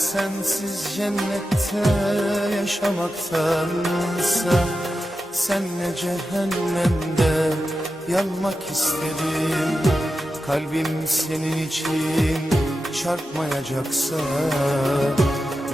sensiz cennette yaşamaktansa Senle cehennemde yanmak isterim Kalbim senin için çarpmayacaksa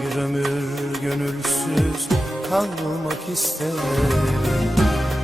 Bir ömür gönülsüz kalmak isterim.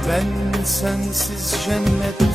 Ben sensiz cennette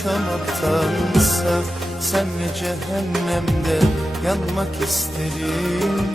yaşamaktansa Senle cehennemde yanmak isterim.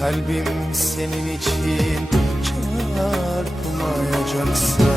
Kalbim senin için çarpmayacaksa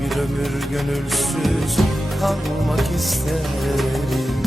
Bir ömür gönülsüz kalmak isterim.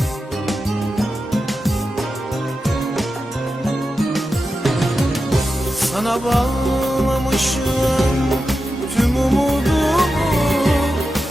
Sana bağlamışım tüm umudumu.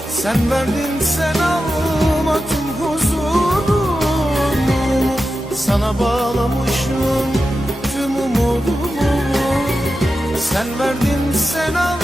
Sen verdin sen Sana bağlamışım tüm umudumu. Sen verdin sen alma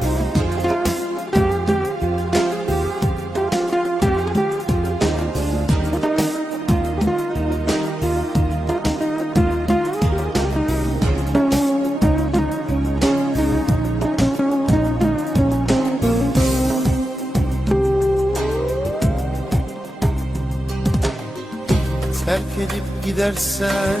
Terk edip gidersen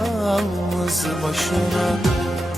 yalnız başına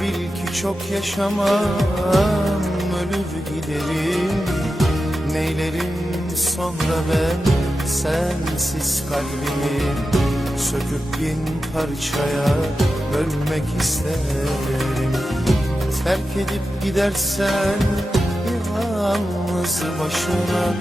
Bil ki çok yaşamam ölür giderim. Neylerim sonra ben sensiz kalbimi Söküp bin parçaya bölmek isterim. Terk edip gidersen yalnız başına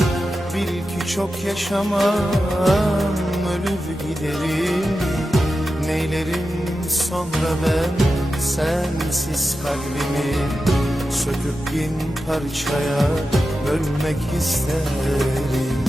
Bil ki çok yaşamam ölür giderim. Neylerim sonra ben sensiz kalbimi Söküp bin parçaya bölmek isterim.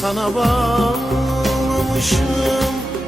Sana bağlamışım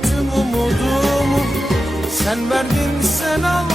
tüm umudumu. Sen verdin sen alma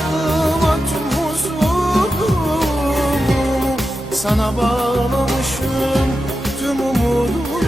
Sana bağlamışım tüm umudumu.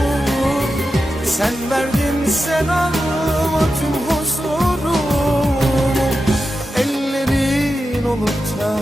Sen verdin sen alma tüm huzurumu. Ellerin olup da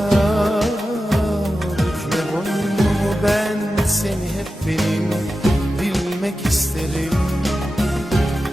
bükme boynumu. Ben seni hep benim bilmek isterim.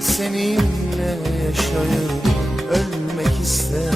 Seninle yaşayıp ölmek isterim